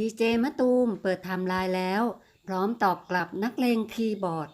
ดีเจมะตูมเปิดไทม์ไลน์แล้ว พร้อมตอบกลับนักเลงคีย์บอร์ด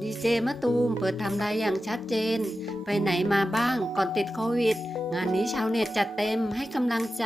ดีเจมะตูมเปิดทำลายอย่างชัดเจน ไปไหนมาบ้างก่อนติดโควิด งานนี้ชาวเน็ตจัดเต็มให้กำลังใจ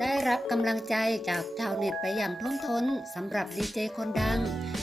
ได้รับกำลังใจจากชาวเน็ตไปอย่างท่วมท้นสำหรับดีเจคนดัง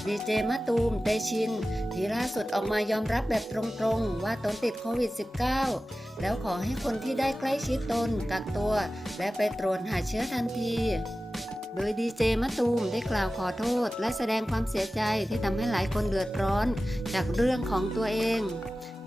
ดีเจมะตูมเตชิน ที่ล่าสุดออกมายอมรับแบบตรงๆ ว่าตนติดโควิด -19 แล้วขอให้คนที่ได้ใกล้ชิดตนกักตัว และไปตรวจหาเชื้อทันทีโดยดีเจมะตูมได้กล่าวขอโทษ และแสดงความเสียใจที่ทำให้หลายคนเดือดร้อน จากเรื่องของตัวเอง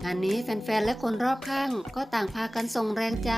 งานนี้แฟนๆ และคนรอบข้างก็ต่างพากันส่งแรงใจ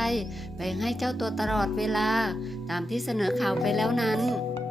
ไปให้เจ้าตัวตลอดเวลา ตามที่เสนอข่าวไปแล้วนั้น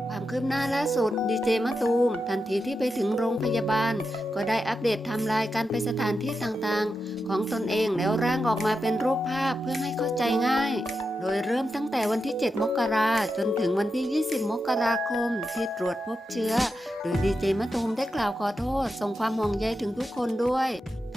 ความคืบหน้าล่าสุดดีเจมะตูม ทันทีที่ไปถึงโรงพยาบาล ก็ได้อัปเดตทำลายการไปสถานที่ต่างๆ ของตนเองแล้วร่างออกมาเป็นรูปภาพเพื่อให้เข้าใจง่าย โดยเริ่มตั้งแต่วันที่ 7 มกราจนถึงวันที่ 20 มกราคมที่ตรวจพบเชื้อ โดยดีเจมะตูมได้กล่าวขอโทษส่งความห่วงใยถึงทุกคนด้วย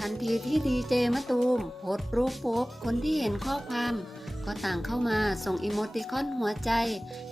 ทันทีที่ดีเจมะตูมโพสต์รูปพบคนที่เห็นข้อความ ก็ต่างเข้ามาส่งอีโมติคอนหัวใจ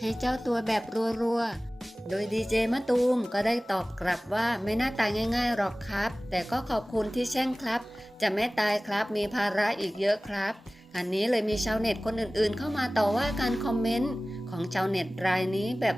ให้เจ้าตัวแบบรัวๆ โดยดีเจมะตูมก็ได้ตอบกลับว่าไม่น่าตายง่ายๆหรอกครับ แต่ก็ขอบคุณที่แช่งครับ จะไม่ตายครับมีภาระอีกเยอะครับอันนี้เลยมีชาวเน็ตคนอื่นๆ เข้ามาต่อว่าการคอมเมนต์ของชาวเน็ตรายนี้แบบ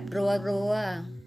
รัวๆ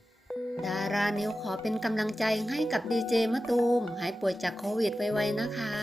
ดารานิวขอเป็นกำลังใจให้กับดีเจมะตูม หายป่วยจากโควิดไวๆนะคะ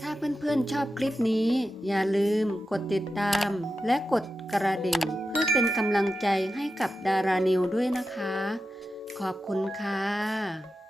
ถ้าเพื่อนๆชอบคลิปนี้ อย่าลืมกดติดตาม และกดกระดิ่ง เพื่อเป็นกำลังใจให้กับดารานิวด้วยนะคะ ขอบคุณค่ะ